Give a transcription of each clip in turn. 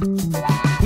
Música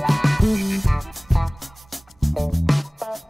Thank you.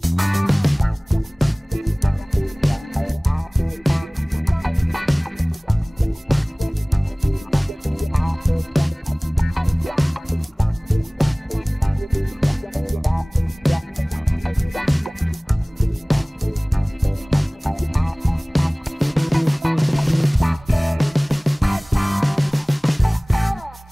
Bye.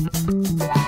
Yeah.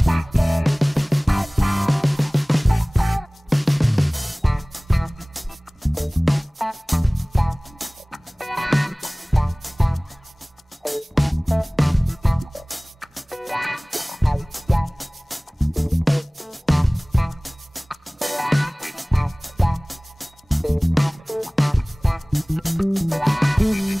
Thank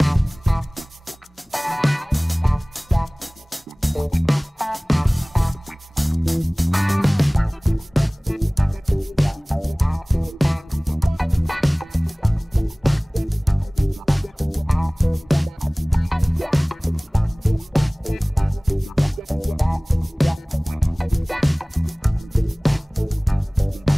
you.